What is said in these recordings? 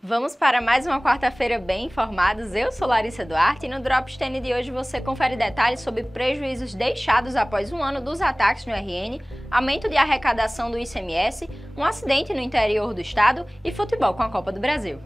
Vamos para mais uma quarta-feira bem informados. Eu sou Larissa Duarte e no Drop Stene de hoje você confere detalhes sobre prejuízos deixados após um ano dos ataques no RN, aumento de arrecadação do ICMS, um acidente no interior do estado e futebol com a Copa do Brasil.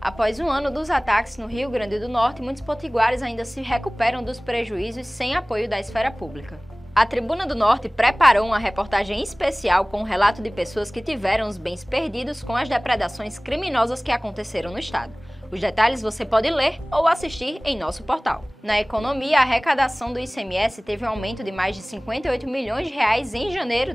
Após um ano dos ataques no Rio Grande do Norte, muitos potiguares ainda se recuperam dos prejuízos sem apoio da esfera pública. A Tribuna do Norte preparou uma reportagem especial com o um relato de pessoas que tiveram os bens perdidos com as depredações criminosas que aconteceram no estado. Os detalhes você pode ler ou assistir em nosso portal. Na economia, a arrecadação do ICMS teve um aumento de mais de 58 milhões de reais em janeiro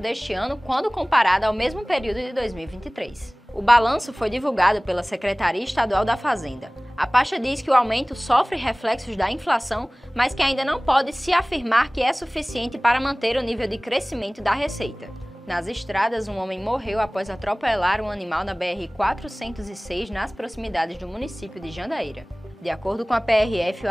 deste ano, quando comparada ao mesmo período de 2023. O balanço foi divulgado pela Secretaria Estadual da Fazenda. A pasta diz que o aumento sofre reflexos da inflação, mas que ainda não pode se afirmar que é suficiente para manter o nível de crescimento da receita. Nas estradas, um homem morreu após atropelar um animal na BR-406 nas proximidades do município de Jandaíra. De acordo com a PRF, o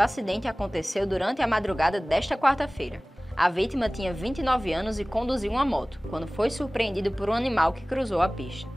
acidente aconteceu durante a madrugada desta quarta-feira. A vítima tinha 29 anos e conduzia uma moto, quando foi surpreendido por um animal que cruzou a pista.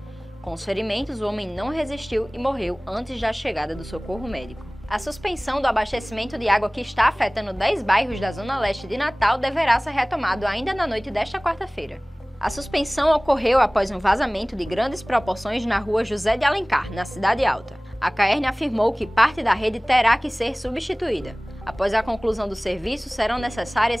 Com os ferimentos, o homem não resistiu e morreu antes da chegada do socorro médico. A suspensão do abastecimento de água que está afetando 10 bairros da zona leste de Natal deverá ser retomado ainda na noite desta quarta-feira. A suspensão ocorreu após um vazamento de grandes proporções na rua José de Alencar, na Cidade Alta. A Caerne afirmou que parte da rede terá que ser substituída. Após a conclusão do serviço, serão necessárias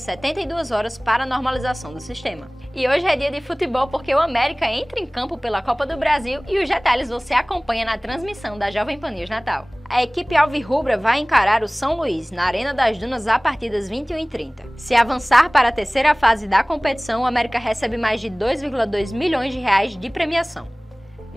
72 horas para a normalização do sistema. E hoje é dia de futebol porque o América entra em campo pela Copa do Brasil e os detalhes você acompanha na transmissão da Jovem Pan News Natal. A equipe Alvirrubra vai encarar o São Luís na Arena das Dunas a partir das 21h30. Se avançar para a terceira fase da competição, o América recebe mais de 2,2 milhões de reais de premiação.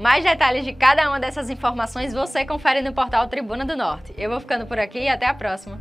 Mais detalhes de cada uma dessas informações você confere no portal Tribuna do Norte. Eu vou ficando por aqui e até a próxima.